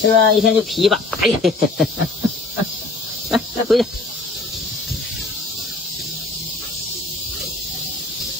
是吧？一天就皮吧。哎呀，来来回去，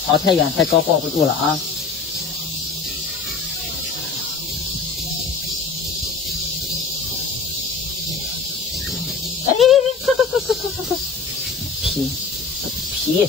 跑太远太高抱不住了啊！哎，快快快快快快快，皮皮！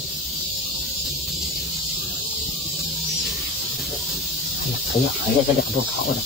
哎呀哎呀哎呀，这两步跑的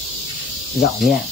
要面子。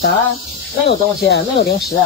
啥？没有东西，没有零食。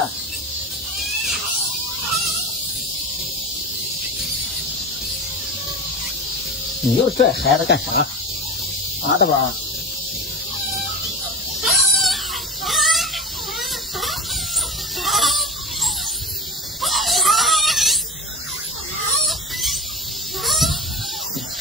你又拽孩子干啥？啊，大宝。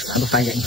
烦不烦人？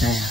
哎呀！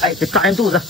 哎，别抓人肚子。